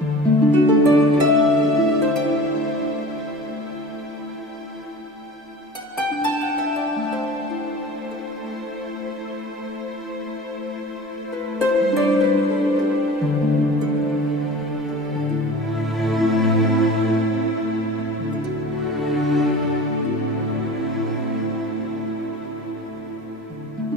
Bye.